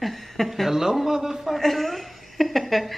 Hello, motherfucker.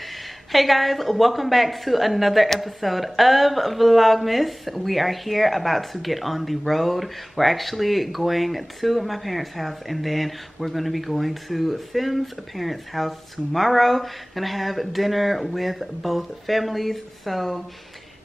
hey guys, welcome back to another episode of Vlogmas. We are here about to get on the road. We're actually going to my parents' house and then we're going to be going to Sim's parents' house tomorrow. Gonna have dinner with both families. So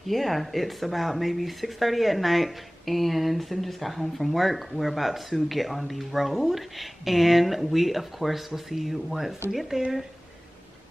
yeah, it's about maybe 6.30 at night and Sim just got home from work. We're about to get on the road and mm-hmm. we of course will see you once we get there.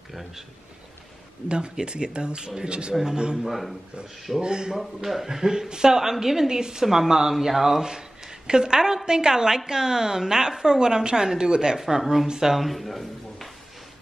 Gotcha. Don't forget to get those pictures from my mom. mom. Sure, So I'm giving these to my mom, y'all. Cause I don't think I like them. Not for what I'm trying to do with that front room. So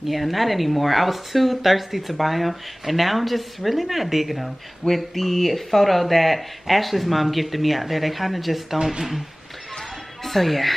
yeah, not anymore. I was too thirsty to buy them. And now I'm just really not digging them. With the photo that Ashley's mom gifted me out there, they kind of just don't. Mm -mm. So yeah.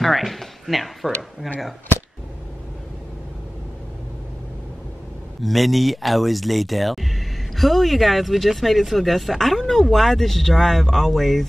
All right. Now, for real, we're gonna go. Many hours later. Who you guys, we just made it to Augusta. I don't know why this drive always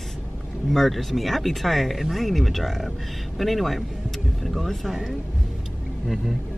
murders me. I be tired and I ain't even drive. But anyway, I'm gonna go inside. Mm-hmm.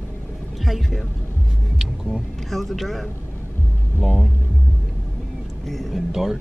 How you feel? I'm cool. How was the drive? Long Yeah, and dark.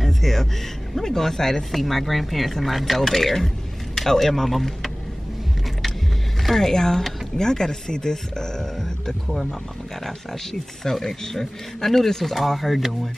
as hell. Let me go inside and see my grandparents and my doe bear. Oh, and my mama. All right, y'all. Y'all gotta see this uh decor my mama got outside. She's so extra. I knew this was all her doing.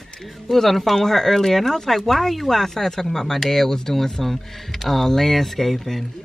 We was on the phone with her earlier and I was like, why are you outside talking about my dad was doing some uh, landscaping?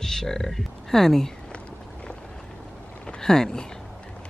Sure. Honey. Honey.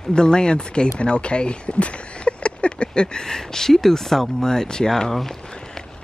The landscaping, okay. she do so much, y'all.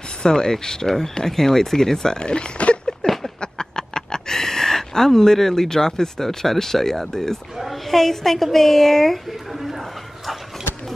So extra. I can't wait to get inside. I'm literally dropping stuff trying to show y'all this. Hey, Stinker Bear.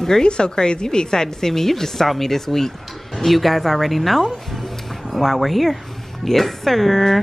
Girl, you so crazy. You be excited to see me. You just saw me this week. You guys already know why we're here. Yes, sir.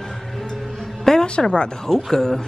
Babe, I should have brought the hookah.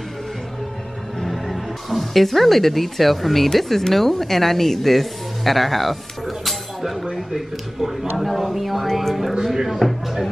It's really the detail for me. This is new and I need this at our house.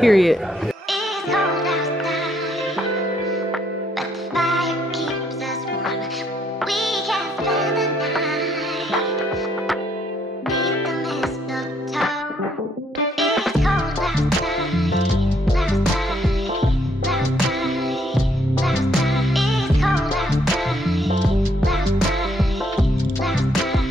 That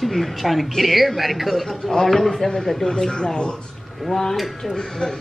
Come on, she be trying to get everybody cooked. Oh, let me see if we can do this now. One, two, three.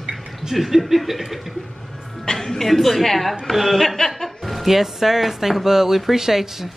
and look half. yes, sir, Stinkabug. We appreciate you.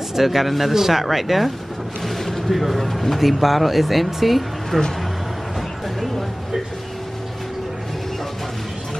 Still got another shot right there. The bottle is empty.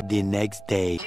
The next day.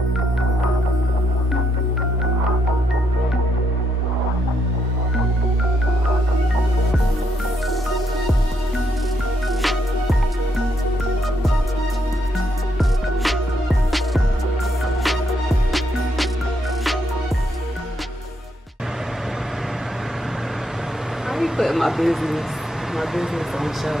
My business, my business on the show?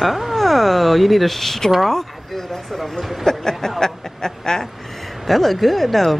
Oh, you need a straw? I do. That's what I'm looking for now. That look good though.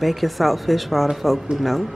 Bacon saltfish for all the folk who know.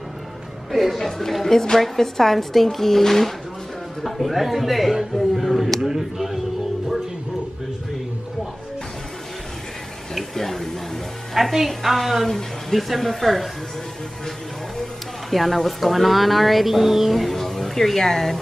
It's breakfast time, Stinky. I think um December 1st. Y'all know what's going on already. Period.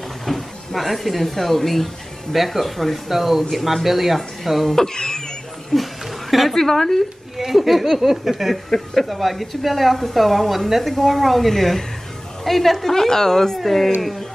My auntie done told me back up from the stove, get my belly off the stove. Auntie Bonnie? so I get your belly off the stove. I want nothing going wrong in there. Ain't nothing in Oh, there. stink.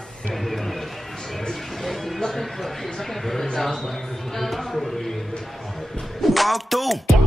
walk through.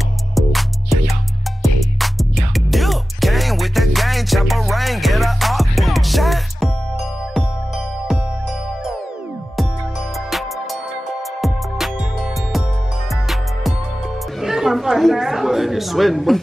You're sweating, boy.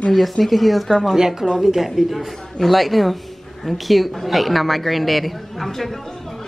Your sneaker heels, grandma. Yeah, Chloe got me this. You like them? I'm cute. Hating on my granddaddy. I'm checking.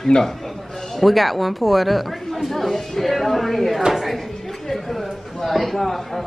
No. We got one poured up.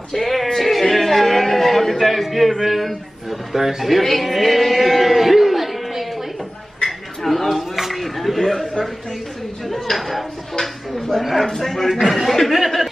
Cheers! Happy Thanksgiving. Happy Thanksgiving.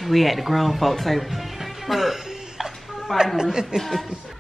We at the grown folks table.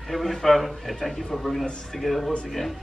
Heavenly Father, I thank you for bringing us together once again.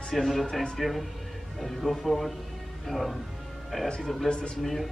to See another Thanksgiving as we go forward. Um, I ask you to bless this meal.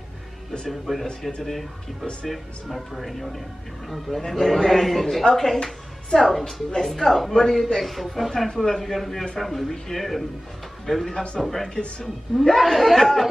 Bless everybody that's here today. Keep us safe. This is my prayer in your name. Amen. Okay, so let's go. What are you thankful for? I'm thankful that we got to be a family. We here and maybe we have some grandkids soon. Yeah.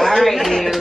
All right, then.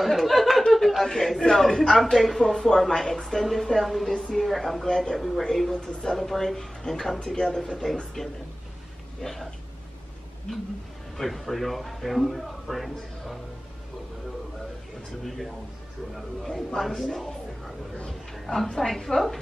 Okay, so I'm thankful for my extended family this year. I'm glad that we were able to celebrate and come together for Thanksgiving. Yeah. Thankful for y'all, family, friends. Uh, until we Okay, I'm thankful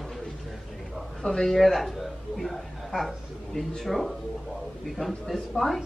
for the year that we have been through. We come to this point.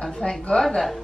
And thank God that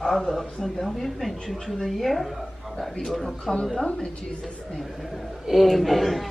all the ups and downs we've been through through the year, that we overcome them in Jesus' name. Amen.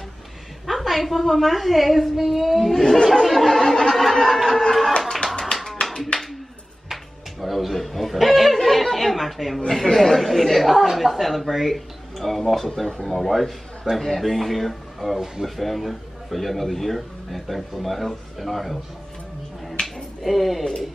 I'm thankful for my husband. Oh, that was it. Okay. and, and my family. Being able to come and celebrate. Uh, I'm also thankful for my wife. Thankful Yes. for being here uh, with family for yet another year. And thankful for my health and our health. Hey.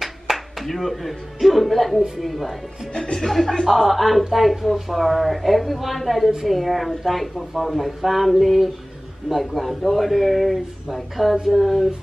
You up next. Let me see what. Oh, I'm thankful for everyone that is here. I'm thankful for my family, my granddaughters, my cousins,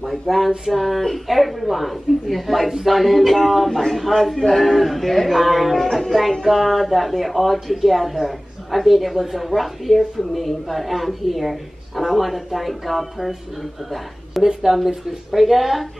my grandson, everyone. My son-in-law, my husband. Um, I thank God that we're all together. I mean, it was a rough year for me, but I'm here. And I want to thank God personally for that. Mr. and Mr. Springer,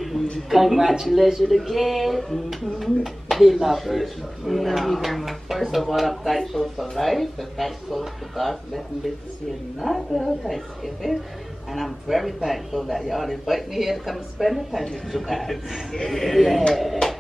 congratulations again. We love you. Love you, Grandma. First of all, I'm thankful for life and thankful to God for letting me to see another Thanksgiving. And I'm very thankful that y'all invite me here to come and spend the time with you guys. Yeah.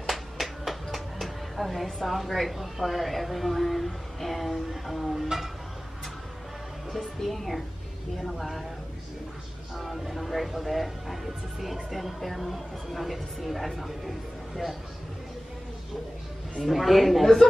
Okay, so I'm grateful for everyone and um, just being here, being alive. See extended family because we don't get to see you guys often. Yeah. Mr.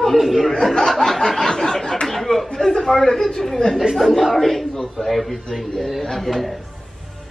Murray. Thankful for everything that happened,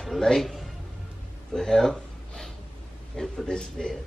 for life, for health, and for this day.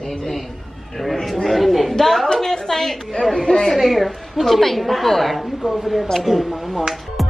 Amen. Amen. Dr. Miss Saint, Sit here. what you thankful for? You go over there by Grandma. Mark.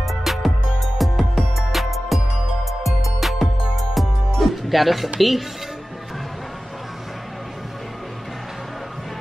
Got us a feast.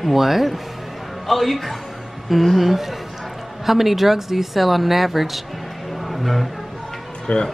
What? Oh, you. Mm-hmm. How many drugs do you sell on an average? Yeah.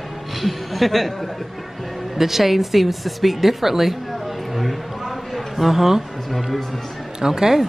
The chain seems to speak differently. Uh huh. That's my business. Okay.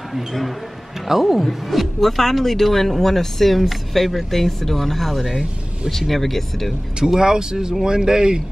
Oh. We're finally doing one of Sim's favorite things to do on a holiday, which he never gets to do. Two houses in one day.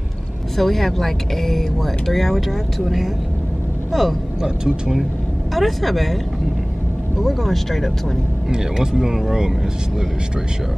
So we have like a, what, three hour drive? Two and a half? Oh. About 220. Oh, that's not bad. Mm-hmm. But we're going straight up 20. Yeah, once we go on the road, man, it's just literally a straight shot.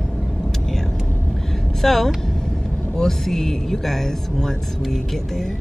Yeah. So we'll see you guys once we get there.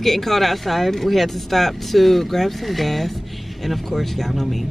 Getting cold outside. We had to stop to grab some gas. And of course, y'all know me.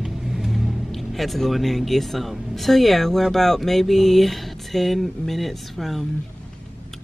Had to go in there and get some. So yeah, we're about maybe 10 minutes from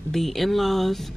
the in-laws.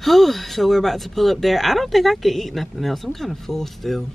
so we're about to pull up there. I don't think I can eat nothing else. I'm kind of full still.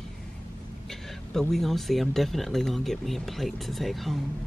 But we gonna see. I'm definitely gonna get me a plate to take home.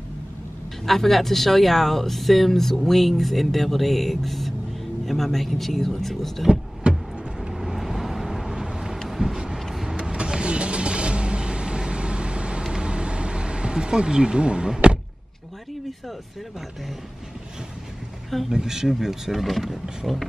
I forgot to show y'all Sim's wings and deviled eggs and my mac and cheese once it was done. What the fuck is you doing, bro? Why do you be so upset about that? Huh? Nigga should be upset about that. The fuck?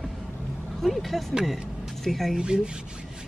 Who you cussing at? See how you do?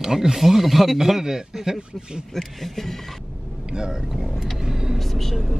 I don't give a fuck about none of that. Alright, come on. Some sugar.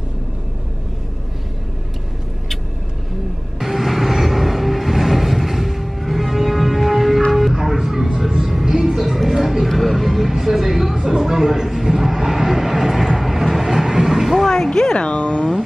Boy, get on.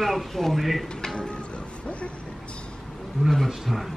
Come out for me. We don't have much time.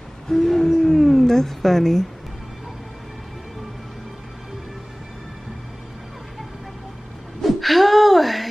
Mm, that's funny.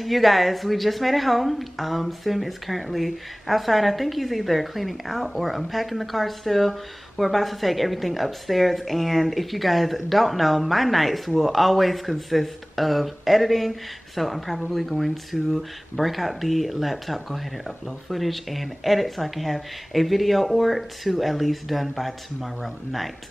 You guys, we just made it home. Um, Sim is currently outside. I think he's either cleaning out or unpacking the car still. We're about to take everything upstairs. And if you guys don't know, my nights will always consist of editing. So I'm probably going to break out the laptop, go ahead and upload footage and edit so I can have a video or two at least done by tomorrow night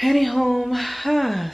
heading home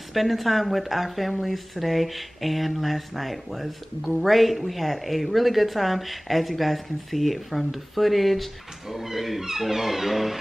spending time with our families today and last night was great. We had a really good time as you guys can see it from the footage. Oh hey what's going on y'all?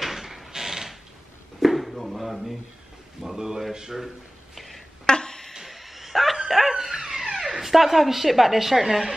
Don't mind me. My little ass shirt. Stop talking shit about that shirt now.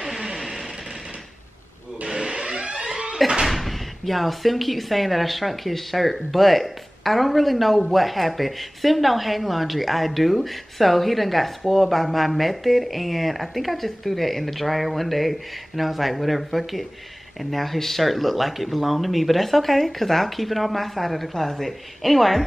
Y'all sim keeps saying that i shrunk his shirt but I don't really know what happened. Sim don't hang laundry, I do. So he done got spoiled by my method and I think I just threw that in the dryer one day and I was like, whatever, fuck it. And now his shirt looked like it belonged to me, but that's okay because I'll keep it on my side of the closet. Anyway,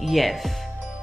yes,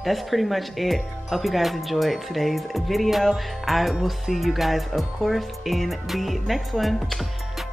that's pretty much it. Hope you guys enjoyed today's video. I will see you guys, of course, in the next one.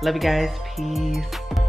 Love you guys. Peace.